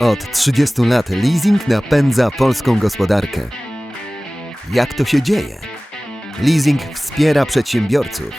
Od 30 lat leasing napędza polską gospodarkę. Jak to się dzieje? Leasing wspiera przedsiębiorców.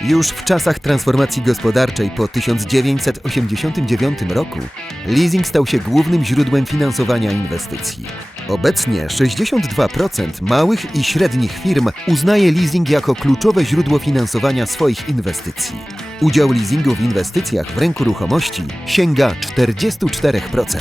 Już w czasach transformacji gospodarczej po 1989 roku leasing stał się głównym źródłem finansowania inwestycji. Obecnie 62% małych i średnich firm uznaje leasing jako kluczowe źródło finansowania swoich inwestycji. Udział leasingu w inwestycjach w rynku ruchomości sięga 44%.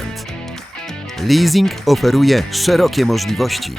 Leasing oferuje szerokie możliwości.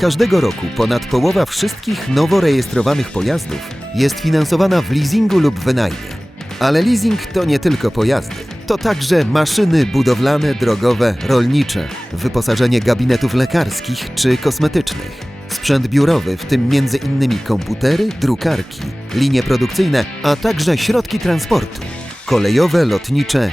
Każdego roku ponad połowa wszystkich nowo rejestrowanych pojazdów jest finansowana w leasingu lub wynajmie. Ale leasing to nie tylko pojazdy. To także maszyny budowlane, drogowe, rolnicze, wyposażenie gabinetów lekarskich czy kosmetycznych, sprzęt biurowy, w tym m.in. komputery, drukarki, linie produkcyjne, a także środki transportu, kolejowe, lotnicze,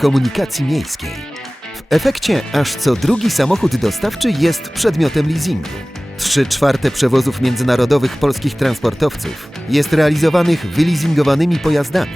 komunikacji miejskiej. W efekcie aż co drugi samochód dostawczy jest przedmiotem leasingu. Trzy czwarte przewozów międzynarodowych polskich transportowców jest realizowanych wyleasingowanymi pojazdami.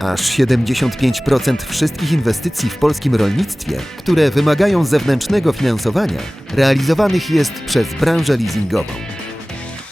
Aż 75% wszystkich inwestycji w polskim rolnictwie, które wymagają zewnętrznego finansowania, realizowanych jest przez branżę leasingową.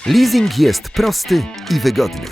Leasing jest prosty i wygodny.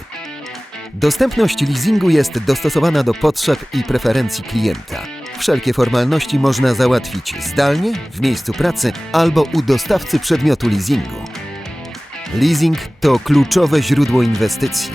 Dostępność leasingu jest dostosowana do potrzeb i preferencji klienta. Wszelkie formalności można załatwić zdalnie, w miejscu pracy albo u dostawcy przedmiotu leasingu. Leasing to kluczowe źródło inwestycji.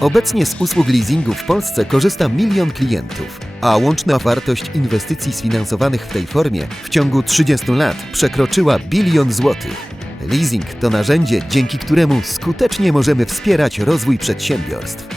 Obecnie z usług leasingu w Polsce korzysta milion klientów, a łączna wartość inwestycji sfinansowanych w tej formie w ciągu 30 lat przekroczyła bilion złotych. Leasing to narzędzie, dzięki któremu skutecznie możemy wspierać rozwój przedsiębiorstw.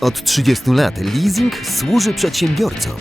Od 30 lat leasing służy przedsiębiorcom.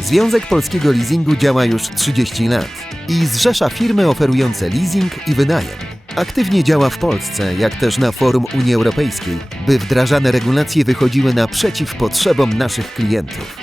Związek Polskiego Leasingu działa już 30 lat i zrzesza firmy oferujące leasing i wynajem. Aktywnie działa w Polsce, jak też na forum Unii Europejskiej, by wdrażane regulacje wychodziły naprzeciw potrzebom naszych klientów.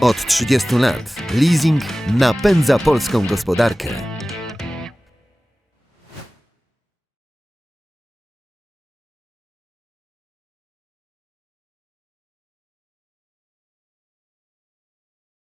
Od 30 lat leasing napędza polską gospodarkę.